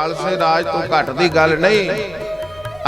ਖਾਲਸੇ ਰਾਜ ਤੋਂ ਘੱਟ ਦੀ ਗੱਲ ਨਹੀਂ।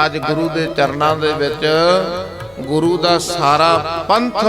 ਅੱਜ ਗੁਰੂ ਦੇ ਚਰਨਾਂ ਦੇ ਵਿੱਚ ਗੁਰੂ ਦਾ ਸਾਰਾ ਪੰਥ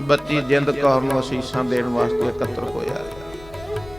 ਬੱਚੀ ਜਿੰਦ ਕੌਰ ਨੂੰ ਅਸੀਸਾਂ ਦੇਣ ਵਾਸਤੇ ਇਕੱਤਰ ਹੋਇਆ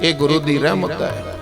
ਇਹ ਗੁਰੂ ਦੀ ਰਹਿਮਤ ਹੈ।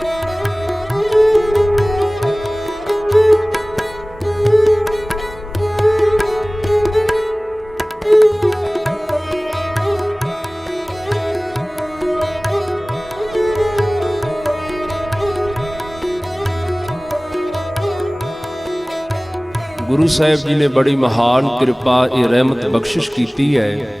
ਗੁਰੂ ਸਾਹਿਬ ਜੀ ਨੇ ਬੜੀ ਮਹਾਨ ਕਿਰਪਾ, ਇਹ ਰਹਿਮਤ ਬਖਸ਼ਿਸ਼ ਕੀਤੀ ਹੈ।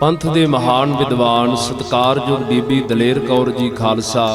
ਪੰਥ ਦੇ ਮਹਾਨ ਵਿਦਵਾਨ ਸਤਕਾਰਯੋਗ ਬੀਬੀ ਦਲੇਰ ਕੌਰ ਜੀ ਖਾਲਸਾ,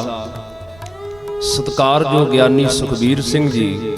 ਸਤਕਾਰਯੋਗ ਗਿਆਨੀ ਸੁਖਬੀਰ ਸਿੰਘ ਜੀ,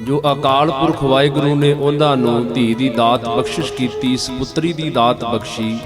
ਜੋ ਅਕਾਲ ਪੁਰਖ ਵਾਹਿਗੁਰੂ ਨੇ ਉਹਨਾਂ ਨੂੰ ਧੀ ਦੀ ਦਾਤ ਬਖਸ਼ਿਸ਼ ਕੀਤੀ ਇਸ ਦੀ ਦਾਤ ਬਖਸ਼ੀ।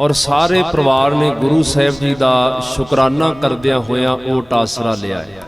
ਔਰ ਸਾਰੇ ਪਰਿਵਾਰ ਨੇ ਗੁਰੂ ਸਾਹਿਬ ਜੀ ਦਾ ਸ਼ੁਕਰਾਨਾ ਕਰਦਿਆਂ ਹੋਇਆਂ ਉਹ ਟਾਸਰਾ ਲਿਆ ਹੈ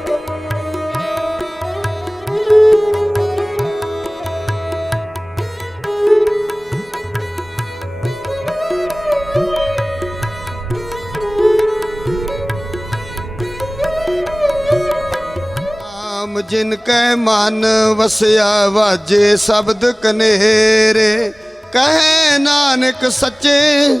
ਨਾਮ ਜਿਨ ਕੈ ਮਨ ਵਸਿਆ ਵਾਜੇ ਸ਼ਬਦ ਕਨੇਰੇ, ਕਹੇ ਨਾਨਕ ਸੱਚੇ,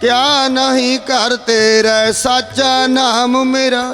ਕਿਆ ਨਹੀਂ ਕਰ ਤੇਰਾ, ਸਾਚਾ ਨਾਮ ਮੇਰਾ।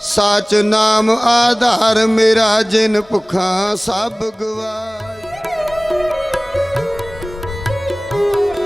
ਸਾਚ ਨਾਮ ਆਧਾਰ ਮੇਰਾ, ਜਿਨ ਭੁਖਾਂ ਸਭ ਗਵਾਈ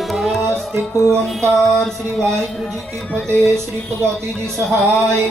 ਦਾਸ ਇੱਕ ਓੰਕਾਰ, ਸ੍ਰੀ ਵਾਹਿਗੁਰੂ ਜੀ ਕੀ ਫਤਿਹ, ਸ੍ਰੀ ਭਗਵਤੀ ਜੀ ਸਹਾਇ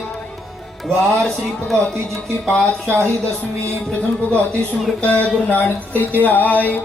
ਵਾਰ ਸ੍ਰੀ ਭਗਵਤੀ ਜੀ ਕੀ ਪਾਤਸ਼ਾਹੀ ਦਸਵੀਂ, ਪ੍ਰਥਮ ਭਗਵਤੀ ਸਿਮਰਕੈ ਗੁਰੂ ਨਾਨਕ ਤੇ ਧਿਆਏ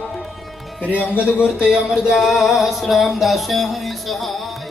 ਫਿਰ ਅੰਗਦ ਗੁਰ ਤੇ ਅਮਰਦਾਸ, ਰਾਮਦਾਸ ਹੋਏ ਸਹਾਇ